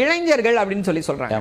இளைஞர்கள் அப்படின்னு சொல்லி சொல்றாங்க.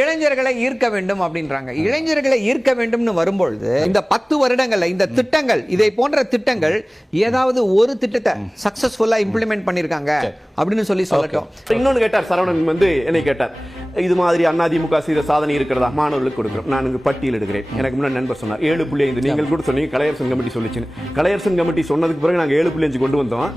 இளைஞர்களை ஈர்க்க வேண்டும் அப்படின்றாங்க. இளைஞர்களை ஈர்க்க வேண்டும்னு வரும்பொழுது இந்த பத்து வருடங்கள்ல இந்த திட்டங்கள் இதை போன்ற திட்டங்கள் ஏதாவது ஒரு திட்டத்தை சக்சஸ்ஃபுல்லா இம்ப்ளிமெண்ட் பண்ணிருக்காங்க அப்படின்னு சொல்லி சொல்லட்டும். இன்னொன்னு கேட்டார் சரவணன் வந்து என்னை கேட்டார். இது மாதிரி அதிமுக செய்த சாதனை இருக்கிறதா? மாணவர்களுக்கு கொடுக்கிறோம். நான் இங்கு பட்டியல் எடுக்கிறேன் எனக்கு முன்னாடி நண்பர் சொன்னார். ஏழு புள்ளி ஐந்து. நீங்கள் கூட சொன்னீங்க. கலையரசன் கமிட்டி சொல்லிச்சுன்னு. கலையரசன் கமிட்டி சொன்னதுக்கு பிறகு நாங்கள் ஏழு புள்ளி அஞ்சு கொண்டு வந்தோம்.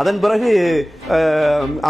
அதன் பிறகு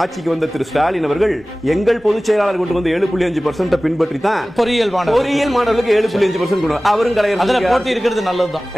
ஆட்சிக்கு வந்த திரு ஸ்டாலின் அவர்கள் எங்கள் பொதுச் செயலாளர் கொண்டு வந்த ஏழு புள்ளி அஞ்சு பர்சன்ட் பின்பற்றி தான் பொறியியல் மாணவர் பொறியியல் மாணவர்களுக்கு ஏழு புள்ளி அஞ்சு பர்சன்ட் கொண்டு. அவரும் கலையரசன் போட்டி இருக்கிறது நல்லதுதான்?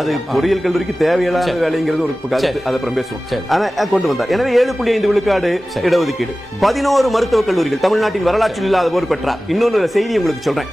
அது பொறியியல் கல்லூரிக்கு தேவையில்லாத வேலைங்கிறது ஒரு கருத்து. அது அப்புறம் பேசுவோம். ஆனா கொண்டு வந்தார். எனவே ஏழு புள்ளி ஐந்து விழுக்காடு. இடஒதுக்கீடு. பதினோரு மருத்துவக் கல்லூரிகள் தமிழ்நாட்டின் வரலாற்றில் இல்லாத போர் பெற்றார். இன்னொரு செய்தி உங்களுக்கு சொல்றேன்.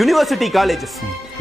யுனிவர்சிட்டி காலேஜஸ்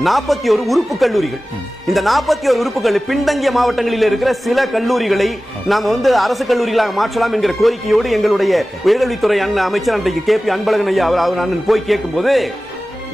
நாற்பத்தி ஒரு உறுப்பு கல்லூரிகள். இந்த நாற்பத்தி ஒரு உறுப்பு கல்லூரி பின்தங்கிய மாவட்டங்களில் இருக்கிற சில கல்லூரிகளை நாம வந்து அரசு கல்லூரிகளாக மாற்றலாம் என்கிற கோரிக்கையோடு எங்களுடைய உயர்கல்வித்துறை அண்ணன் அமைச்சர் அன்றைக்கு கே பி அன்பழகன் ஐயா அவர் அண்ணன் போய் கேட்கும்போது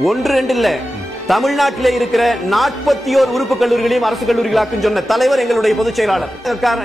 ஒன்று ரெண்டு இல்ல. தமிழ்நாட்டிலே இருக்கிற நாற்பத்தி ஓர் உறுப்பு கல்லூரிகளையும் அரசு கல்லூரிகளாக்கும் சொன்ன தலைவர் எங்களுடைய பொதுச் செயலாளர்.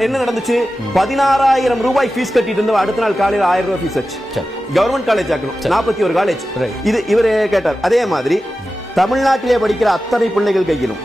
என்ன நடந்துச்சு? பதினாறாயிரம் ரூபாய் ஃபீஸ் கட்டிட்டு இருந்தோம் அடுத்த நாள் காலையில் ஆயிரம் ரூபாய் ஃபீஸ் சரி. கவர்மெண்ட் காலேஜ் ஆக்கணும். நாற்பத்தி ஒரு காலேஜ். இது இவரே கேட்டார். அதே மாதிரி தமிழ்நாட்டிலே படிக்கிற அத்தனை பிள்ளைகள் கையிலும்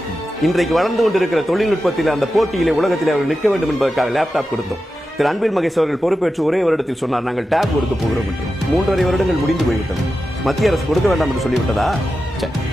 இன்றைக்கு வளர்ந்து கொண்டிருக்கிற தொழில்நுட்பத்தில் அந்த போட்டியிலே உலகத்தில் அவர்கள் நிற்க வேண்டும் என்பதற்காக லேப்டாப் கொடுத்தோம். திரு அன்பில் மகேஷ் அவர்கள் பொறுப்பேற்று ஒரே வருடத்தில் சொன்னார் நாங்கள் டேப் கொடுக்க போகிறோம் என்று. மூன்றரை வருடங்கள் முடிந்து போய்விட்டது. மத்திய அரசு கொடுக்க வேண்டாம் என்று சொல்லிவிட்டதா.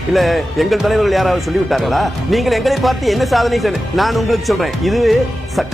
இல்ல எங்கள் தலைவர்கள் யாராவது சொல்லிவிட்டார்களா? நீங்கள் எங்களை பார்த்து என்ன சாதனை செய்ய நான் உங்களுக்கு சொல்றேன். இது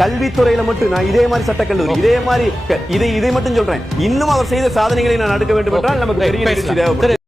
கல்வித்துறையில மட்டும் நான் இதே மாதிரி சட்டக்கல்லூரி இதே மாதிரி இதை இதை மட்டும் சொல்றேன். இன்னும் அவர் செய்த சாதனைகளை நான் அடுக்க வேண்டும் என்றால் நமக்கு பெரிய. தேவைப்படும்.